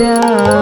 রাজা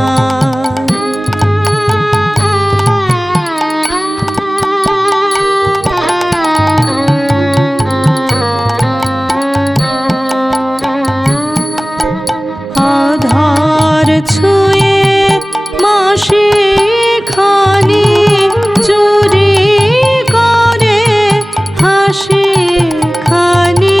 খানি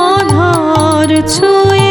অধর ছুঁয়ে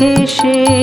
হেসে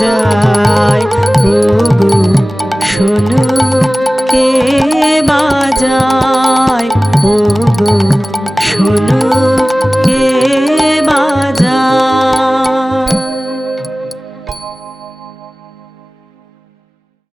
যায়। প্রভু শোনো কে বাজায়? প্রভু শোনো কে বাজায়?